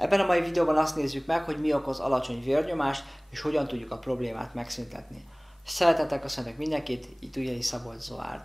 Ebben a mai videóban azt nézzük meg, hogy mi okoz alacsony vérnyomást, és hogyan tudjuk a problémát megszüntetni. Szeretettel köszöntök mindenkit, itt ugye Szabolcs Zoárd.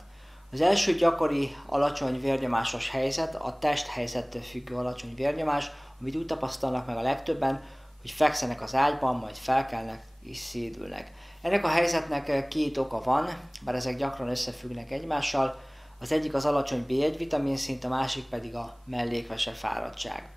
Az első gyakori alacsony vérnyomásos helyzet a testhelyzettől függő alacsony vérnyomás, amit úgy tapasztalnak meg a legtöbben, hogy fekszenek az ágyban, majd felkelnek és szédülnek. Ennek a helyzetnek két oka van, bár ezek gyakran összefüggnek egymással. Az egyik az alacsony B1 vitamin szint, a másik pedig a mellékvese fáradtság.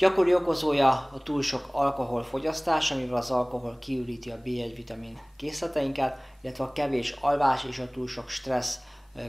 Gyakori okozója a túl sok alkoholfogyasztás, amivel az alkohol kiüríti a B1 vitamin készleteinket, illetve a kevés alvás és a túl sok stressz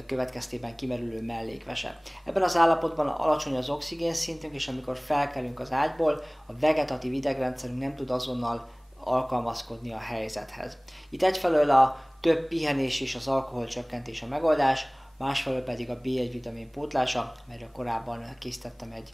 következtében kimerülő mellékvese. Ebben az állapotban alacsony az oxigén szintünk, és amikor felkelünk az ágyból, a vegetatív idegrendszerünk nem tud azonnal alkalmazkodni a helyzethez. Itt egyfelől a több pihenés és az alkoholcsökkentés a megoldás, másfelől pedig a B1 vitamin pótlása, melyről korábban készítettem egy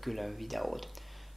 külön videót.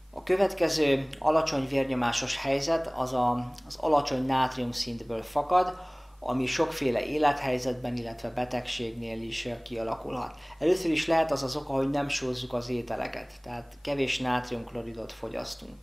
A következő alacsony vérnyomásos helyzet az a, az alacsony nátrium szintből fakad, ami sokféle élethelyzetben, illetve betegségnél is kialakulhat. Először is lehet az az oka, hogy nem sózzuk az ételeket, tehát kevés nátriumkloridot fogyasztunk.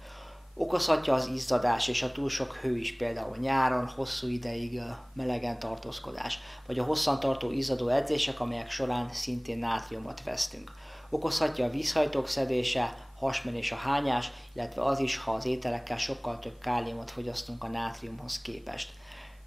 Okozhatja az izzadás és a túl sok hő is, például nyáron, hosszú ideig melegen tartózkodás, vagy a hosszantartó izzadó edzések, amelyek során szintén nátriumot vesztünk. Okozhatja a vízhajtók szedése, hasmenés a hányás, illetve az is, ha az ételekkel sokkal több káliumot fogyasztunk a nátriumhoz képest.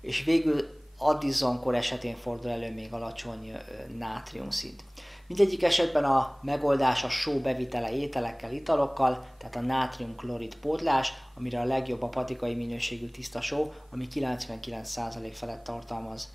És végül addizonkor esetén fordul elő még alacsony nátriumszint. Mindegyik esetben a megoldás a só bevitele ételekkel, italokkal, tehát a nátriumklorid pótlás, amire a legjobb a patikai minőségű tiszta só, ami 99% felett tartalmaz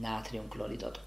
nátriumkloridot.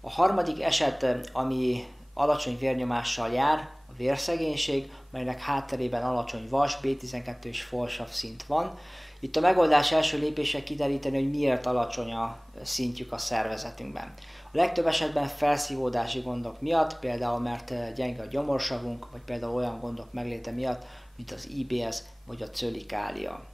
A harmadik eset, ami alacsony vérnyomással jár, a vérszegénység, melynek hátterében alacsony vas, B12 és folsav szint van. Itt a megoldás első lépése kideríteni, hogy miért alacsony a szintjük a szervezetünkben. A legtöbb esetben felszívódási gondok miatt, például mert gyenge a gyomorsavunk, vagy például olyan gondok megléte miatt, mint az IBS vagy a cölikália.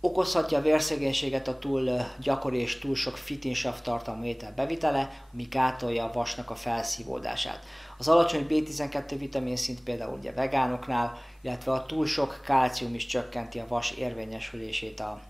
Okozhatja vérszegénységet a túl gyakori és túl sok fitinsav tartalmú étel bevitele, ami gátolja a vasnak a felszívódását. Az alacsony B12 vitamin szint például ugye vegánoknál, illetve a túl sok kálcium is csökkenti a vas érvényesülését a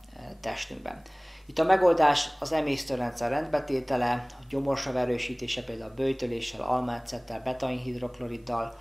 testünkben. Itt a megoldás az emésztőrendszer rendbetétele, a gyomorsav erősítése például bőjtöléssel, almácettel, betainhidrokloriddal,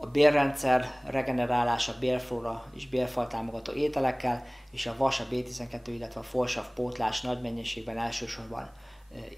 a bélrendszer regenerálása bélflóra és bélfal támogató ételekkel, és a vas, a B12, illetve a folsav pótlás nagy mennyiségben elsősorban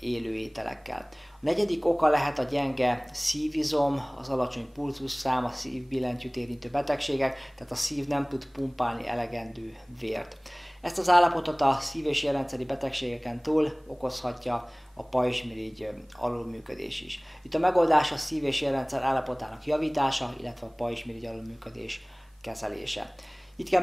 élő ételekkel. A negyedik oka lehet a gyenge szívizom, az alacsony pulzusszám, a szívbillentyűt érintő betegségek, tehát a szív nem tud pumpálni elegendő vért. Ezt az állapotot a szív- és jelrendszeri betegségeken túl okozhatja a pajzsmirigy alulműködés is. Itt a megoldás a szív- és jelrendszer állapotának javítása, illetve a pajzsmirigy alulműködés kezelése. Itt kell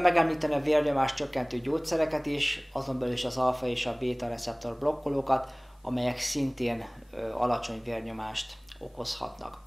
megemlíteni a vérnyomás csökkentő gyógyszereket is, azon belül is az alfa és a beta receptor blokkolókat, amelyek szintén alacsony vérnyomást okozhatnak.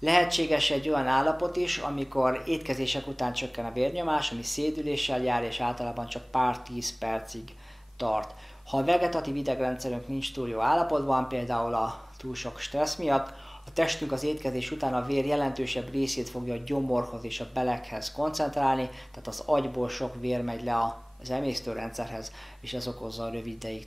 Lehetséges egy olyan állapot is, amikor étkezések után csökken a vérnyomás, ami szédüléssel jár, és általában csak pár tíz percig tart. Ha a vegetatív idegrendszerünk nincs túl jó állapotban, például a túl sok stressz miatt, a testünk az étkezés után a vér jelentősebb részét fogja a gyomorhoz és a belekhez koncentrálni, tehát az agyból sok vér megy le a az emésztőrendszerhez, és ez okozza a rövid ideig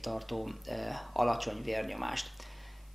tartó e, alacsony vérnyomást.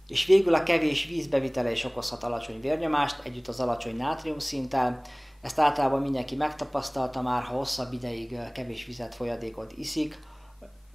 És végül a kevés vízbevitele is okozhat alacsony vérnyomást, együtt az alacsony nátrium szinttel. Ezt általában mindenki megtapasztalta már, ha hosszabb ideig kevés vizet, folyadékot iszik,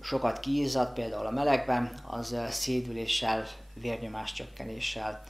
sokat kiizzad, például a melegben, az szédüléssel, vérnyomás csökkenéssel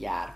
jár.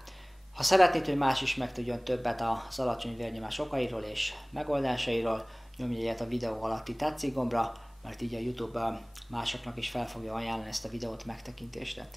Ha szeretnéd, hogy más is megtudjon többet az alacsony vérnyomás okairól és megoldásairól, nyomj egyet a videó alatti tetszik gombra, mert így a YouTube másoknak is fel fogja ajánlani ezt a videót megtekintésre.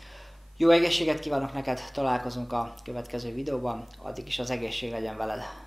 Jó egészséget kívánok neked, találkozunk a következő videóban, addig is az egészség legyen veled!